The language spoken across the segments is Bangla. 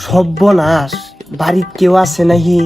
সর্বনাশ বাড়িত কেউ আছে নাহি।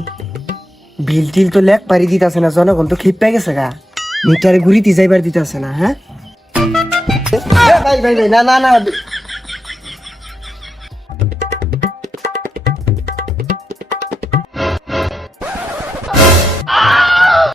বিল টিল তো লেখ পারি দিতেছে না জনগণ তো খিপ পেয়ে গেছে গা। মিটারে ঘুরিতে যাইবার দিতেছে না হ্যাঁ এ, ভাই ভাই ভাই না না না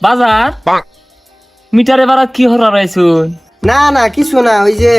বাজার মিটারে বারাত কি হরা রয়েছুন না না কিছু না ওই যে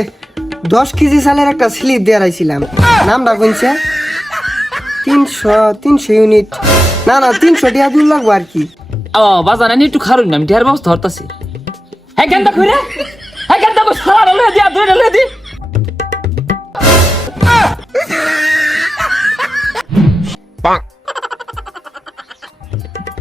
দশ কেজি সালের একটা স্লিপ দিয়ে রাইছিলাম নামটা কোনছে? তিনশো তিনশো ইউনিট না না তিনশো টাকা দূর লাগবো আর কি। ও বাজার আমি একটু খারুন না মিটার ব্যবস্থা হরতাছি হ্যাঁ কেন দেখো রে? হ্যাঁ কেন দেখো? সারা লয়ে দিয়া দুই লয়ে দি।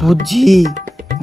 বুঝছি।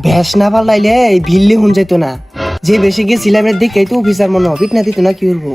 ভ্যাস না পাল্লাইলে ভিল্লি হুন যাইতো না। যে বেশি গেছিলাম দেখে তো অফিসার মনে হবিক না দিত না কি করব?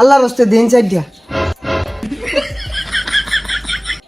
আল্লাহ রস্তে দিন চাই দিয়া।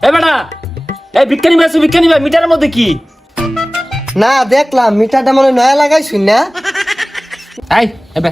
এ বেটা এই বিজ্ঞানী বেসু বিজ্ঞানী ভাই মিটারের মধ্যে কি? না দেখলাম মিটারটা মনে নয়া লাগাইছুন না? এই এবে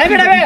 এই বেটা বে।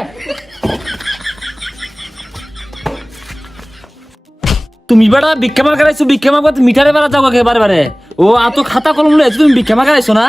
তুমি বেটা ভিক্ষা মার করাইছো ভিক্ষা মার করতে মিটারে বেড়া যাও বারে বারে। ও আতো খাতা কলম লয়ে তুমি ভিক্ষা মার করাইছো না?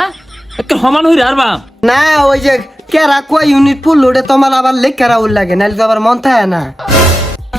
একটা সমান হই আর বাম না ওই যে কেরা কয় ইউনিট ফুল ওটা তোমার আবার লেখারা উল লাগে নাহলে তো আবার মন থাকে না।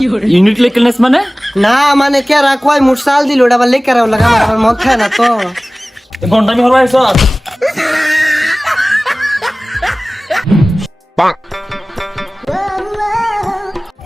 ইউনিট লেকেলনেস মানে? না মানে চাল দিল ওটা আবার লেখারা উল লাগে আমার মন থাকে না তো। ঘণ্টা আমি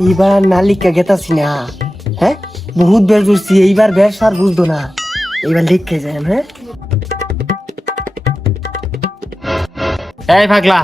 এইবার নালিকা গেতাছি না হ্যাঁ? বহুত বের করছি এইবার বের সার বুঝতো না। এইবার লিখে যায় হ্যাঁ? এই পাগলা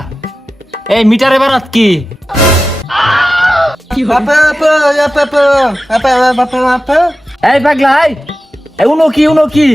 এই মিটারে বারাত কি? এই পাগলা এই উনো কি উনো কি?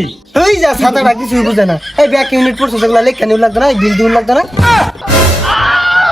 এই যা সাঁতারটা কিছু বুঝে না। এই ব্যাক ইউনিট পড়ছে সেগুলো লেখা নিউ লাগতো না এই বিল দিউ লাগতো না।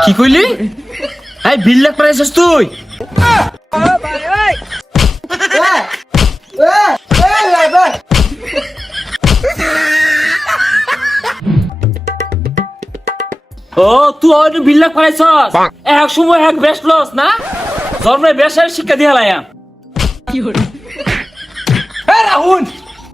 কি কইলি? এই বিল লাগ পাইছিস তুই। ও তুই হয়তো বিল লাগ পাইছস এক সময় এক বেস্ট লস না? জন্মে বেশের শিক্ষা দিয়ে লাইয়া এ রাহুল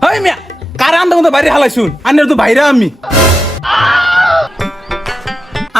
হয় মিয়া কার আন্দা মতো বাড়ি হালাইছুন? আন্নের তো বাইরে আমি।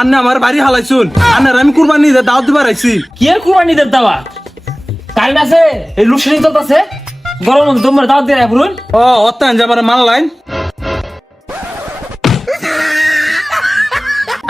আন্নে আমার বাড়ি হালাইছুন। আন্নার আমি কুরবানি দিয়ে দাওয়াত দিবার আইছি কি আর কুরবানি দের দাওয়া কারেন্ট আছে এই লুসেনি তো আছে গরম তোমার দাওয়াত দিয়ে রাখুন ও অত্যান যাবার মাল লাইন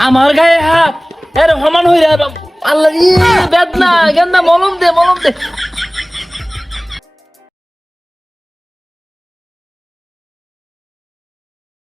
আমার গায়ে হাত এর সমান হই রে আল্লাহ বেদনা গেন্দা মলম দে মলম দে।